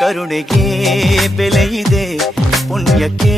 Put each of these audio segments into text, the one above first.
ಕರುಣೆಗೆ ಬೆಲೆಯಿದೆ ಪುಣ್ಯಕ್ಕೆ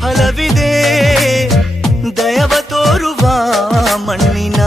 ಫಲವಿದೆ. ದಯವ ತೋರುವ ಮಣ್ಣಿನ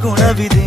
ಗುಣವಿದೆ.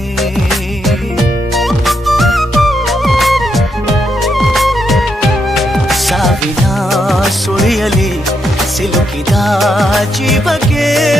ಸಾವಿನ ಸುಳಿಯಲಿ ಸಿಲುಕಿದ ಜೀವಕ್ಕೆ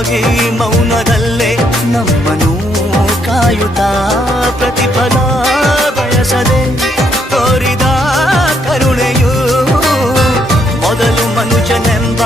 ಬರಹವಾಗಿ ಮೌನದಲ್ಲೇ ನಮ್ಮನ್ನು ಕಾಯುತ್ತಾ ಪ್ರತಿಫಲ ಬಯಸದೆ ತೋರಿದ ಕರುಣೆಯು ಮೊದಲು ಮನುಜನೆಂಬ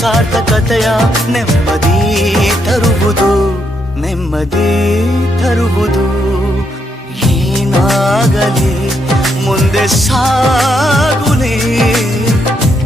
ಸಾರ್ಥಕತೆಯ ನೆಮ್ಮದಿ ತರುವುದು ನೆಮ್ಮದಿ ತರುವುದು. ಏನಾಗಲಿ ಮುಂದೆ ಸಾಗುನೇ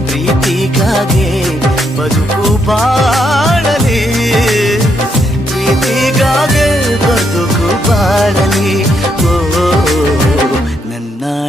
ಪ್ರೀತಿಗಾಗೆ ಬದುಕು ಬಾಳಲಿ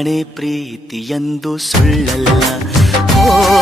ನನ್ನಾಣೆ ಪ್ರೀತಿಯಂದು ಸುಳ್ಳಲ್ಲ. ಓ